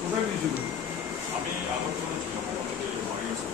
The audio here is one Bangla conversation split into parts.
কোথায় গিয়েছিল আমি আগরতলা ছিলাম আমাদের বাড়ি আছে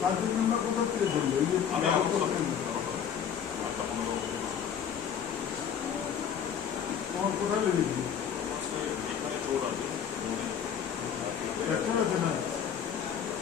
কাজের জন্য কোথা থেকে ধরলো আমি আগরতলা তোমার কোথায় লেগেছে এখানে চোর আছে ফ্র্যাকচার আছে না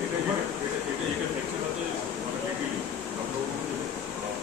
এটা এটা এটা এটা এটা ফ্র্যাকচার আছে মানে লিগেলি ডক্টর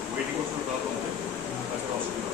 ওয়েটিং করছিল তারপর তাছাড়া অসুবিধা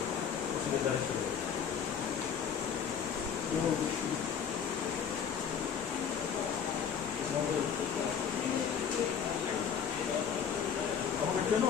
আমাকে কেন?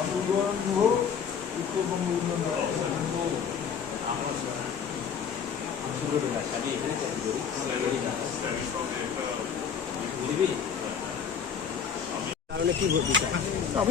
আমি উত্তরবঙ্গ উন্নয়ন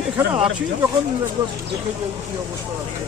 এখানে আছি যখন দেখে যাব কি অবস্থা আছে।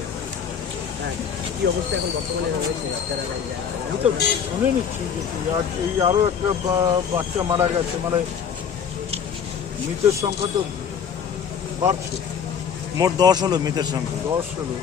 হ্যাঁ কি অবস্থা এখন বর্তমানে রয়েছে আপনারা আমি তো শুনে নিচ্ছি যে এই আরও একটা বা- বাচ্চা মারা গেছে। মানে মৃতের সংখ্যা তো বাড়ছে। মোট দশ হলো মৃতের সংখ্যা। দশ হলো।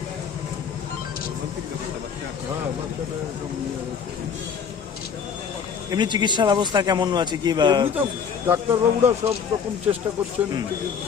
হ্যাঁ হয়েছে। এমনি চিকিৎসা ব্যবস্থা কেমন আছে? কি বা এমনি তো ডাক্তারবাবুরা সব রকম চেষ্টা করছেন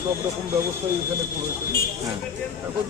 সব রকম ব্যবস্থাই এখানে করেছেন হ্যাঁ। এখন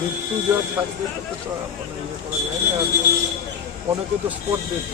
মৃত্যু যা থাকবে তাতে তো মানে ইয়ে করা যায় না। অনেকে তো স্পট ডেট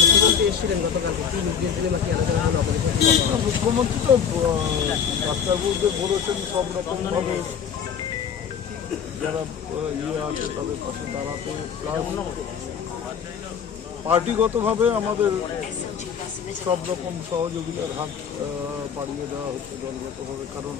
মুখ্যমন্ত্রী এসেছিলেন গতকালকে কি নির্দেশ দিলেন বা আলোচনা হলো অপরিচিত কথা হলো? মুখ্যমন্ত্রী তো আহ, ডাক্তারবাবুদের বলেছেন সব রকমভাবে যারা ইয়ে আছে তাদের পাশে দাঁড়াতে পার্টিগতভাবে আমাদের সব রকম সহযোগিতার হাত বাড়িয়ে দেওয়া হচ্ছে দলগতভাবে। কারণ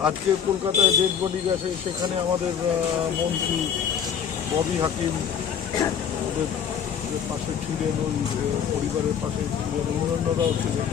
আজকে কলকাতায় ডেড বডি গেছে সেখানে আমাদের মন্ত্রী ববি হাকিম ওদের পাশে ছিলেন ওই পরিবারের পাশে ছিলেন অন্যান্যরাও ছিলেন।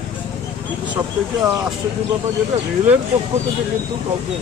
কিন্তু সব থেকে আশ্চর্য ব্যাপার যেটা রেলের পক্ষ থেকে কিন্তু কাউকে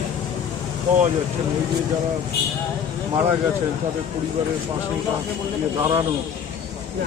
পাওয়া যাচ্ছে না। এই যে যারা মারা গেছেন তাদের পরিবারের পাশে দাঁড়ানো।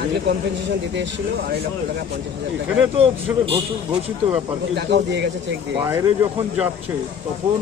আজকে কম্পেনসেশন দিতে এসেছিল আড়াই লক্ষ টাকা পঞ্চাশ হাজার এখানে তো সেটা ঘোষিত ব্যাপার কিন্তু দিয়ে গেছে চেক দিয়ে বাইরে যখন যাচ্ছে তখন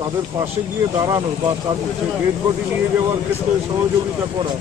তাদের পাশে গিয়ে দাঁড়ানো বা তাদের ডেড বডি নিয়ে যাওয়ার ক্ষেত্রে সহযোগিতা করা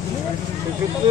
সেক্ষেত্রে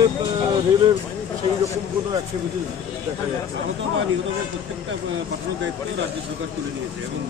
রেলের সেই রকম কোনো অ্যাক্টিভিটি দেখা যাচ্ছে নিহতদের প্রত্যেকটা পাঠানোর দায়িত্ব রাজ্য সরকার তুলে নিয়েছে এবং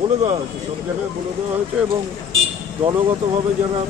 বলে দেওয়া হয়েছে সব জায়গায় বলে দেওয়া হয়েছে এবং দলগতভাবে যারা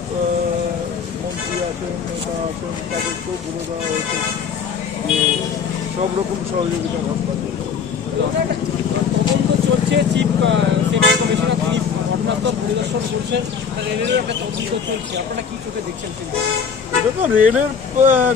মন্ত্রী আছেন নেতা আছেন তাদেরকেও বলে দেওয়া হয়েছে যে সব রকম সহযোগিতা হাত বাড়িয়ে দেওয়া হবে। তদন্ত চলছে চিফ সেফটি কমিশনার, তিনি ঘটনাস্থল পরিদর্শন করছেন। রেলেরও একটা তদন্ত চলছে আপনারা কি চোখে দেখছেন এটা তো রেলের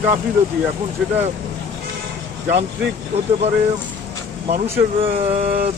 গাফিলতি। এখন সেটা যান্ত্রিক হতে পারে, মানুষের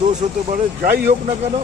দোষ হতে পারে, যাই হোক না কেন,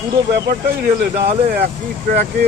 পুরো ব্যাপারটাই রেলে। নাহলে একই ট্র্যাকে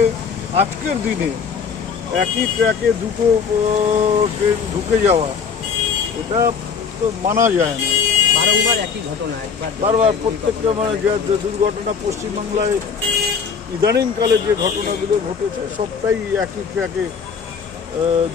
আজকের দিনে, একই ট্র্যাকে দুটো ট্রেন ঢুকে যাওয়া, এটা তো মানা যায় না। বারংবার একই ঘটনা বারবার প্রত্যেকটা মানে দুর্ঘটনা পশ্চিমবাংলায় ইদানিংকালে যে ঘটনাগুলো ঘটেছে সবটাই একই ট্র্যাকে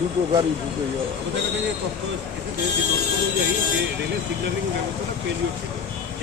দুটো গাড়ি ঢুকে যাওয়া আমাদের কাছে যে তথ্য এসেছে যে তথ্য অনুযায়ী যে রেলের সিগন্যালিং ব্যবস্থাটা ফেলিওর ছিল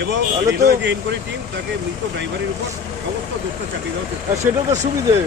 এবং তাহলে তো- যে ইনকোয়ারি টিম তাকে মৃত ড্রাইভারের উপর সমস্ত দোষটা চাপিয়ে আর সেটা তো সুবিধে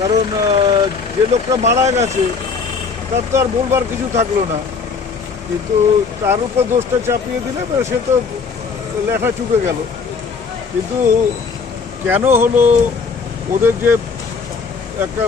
কারণ যে লোকটা মারা গেছে তার তো আর বলবার কিছু থাকল না। কিন্তু তার উপর দোষটা চাপিয়ে দিলে সে তো লেখা চুকে গেল। কিন্তু কেন হলো ওদের যে একটা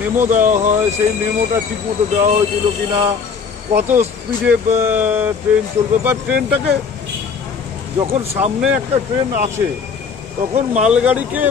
মেমো দেওয়া হয়, সেই মেমোটা ঠিকমতো দেওয়া হয়েছিল কি না কত স্পিডে ট্রেন চলবে? বা ট্রেনটাকে যখন সামনে একটা ট্রেন আছে, তখন মালগাড়িকে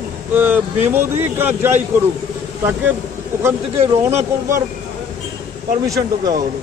মেমো দিয়ে কাজ যাই করুক, তাকে ওখান থেকে রওনা করবার পারমিশনটা দেওয়া হলো।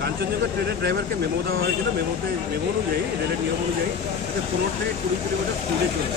কাঞ্চনজঙ্ঘা ট্রেনের ড্রাইভারকে মেমো দেওয়া হয়েছিল। মেমোতে মেমো অনুযায়ী রেলের নিয়ম অনুযায়ী যাতে পনেরো থেকে কুড়ি কিলোমিটার স্পিডে চলবে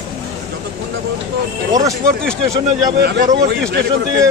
যতক্ষণ না পর্যন্ত পরবর্তী স্টেশনে যাবে পরবর্তী স্টেশন থেকে।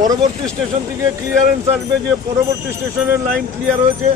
পরবর্তী স্টেশন থেকে ক্লিয়ারেন্স আসবে যে পরবর্তী স্টেশনের লাইন ক্লিয়ার হয়েছে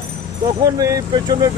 তখন এই পেছনের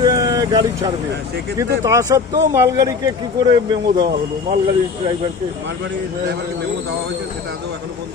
গাড়ি ছাড়বে। হ্যাঁ, কিন্তু তা সত্ত্বেও মালগাড়িকে কি করে মেমো দেওয়া হলো? মালগাড়ি ড্রাইভারকে মালবাড়ি ড্রাইভারকে মেমো দেওয়া হয়েছে সেটা আদৌ এখনও পর্যন্ত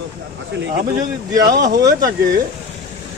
আমি যদি দেওয়া হয়ে থাকে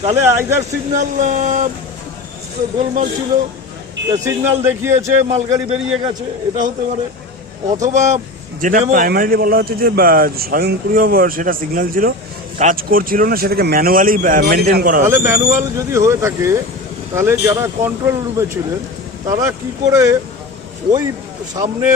তাহলে আইদার সিগন্যাল গোলমাল ছিল সিগন্যাল দেখিয়েছে মালগাড়ি বেরিয়ে গেছে এটা হতে পারে। অথবা যেটা প্রাইমারিলি বলা হচ্ছে যে স্বয়ংক্রিয় সেটা সিগন্যাল ছিল কাজ করছিল না সেটাকে ম্যানুয়ালি মেনটেন করা তাহলে ম্যানুয়াল যদি হয়ে থাকে তাহলে যারা কন্ট্রোল রুমে ছিলেন তারা কি করে ওই সামনে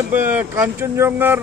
কাঞ্চনজঙ্ঘার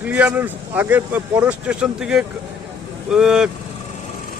ক্লিয়ারেন্স আগে পরের স্টেশন থেকে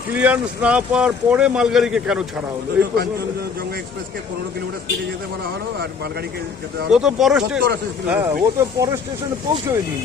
ক্লিয়ারেন্স না পাওয়ার পরে মালগাড়িকে কেন ছাড়া হলো? এই কাঞ্চনজঙ্ঘা এক্সপ্রেসকে পনেরো কিলোমিটার স্পিডে যেতে বলা হলো আর মালগাড়িকে যেতে ও তো পরের স্টে- 70 80 কিলোমিটার হ্যাঁ ও তো পরের স্টেশনে পৌঁছয়নি।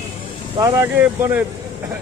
তার আগে মানে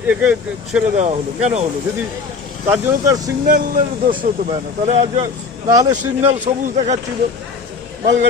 একে ছেড়ে দেওয়া হলো। কেন হলো? যদি তার জন্য তার সিগন্যালের দোষ হতে পারে না। তাহলে আজ না হলে সিগন্যাল সবুজ দেখাচ্ছিল মালগাড়ি